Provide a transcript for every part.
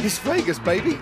It's Vegas, baby.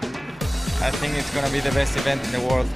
I think it's gonna be the best event in the world.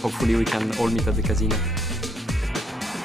Hopefully we can all meet at the casino.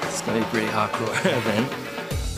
It's gonna be a pretty hardcore event.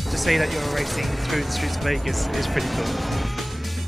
To say that you're racing through the streets of Vegas is pretty cool.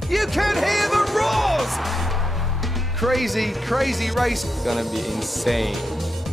You can hear the roars! Crazy, crazy race. It's gonna be insane.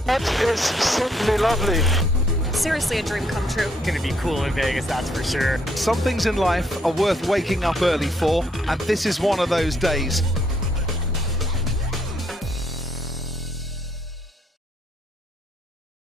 That is simply lovely. Seriously, a dream come true. It's going to be cool in Vegas, that's for sure. Some things in life are worth waking up early for, and this is one of those days.